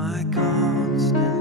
my constant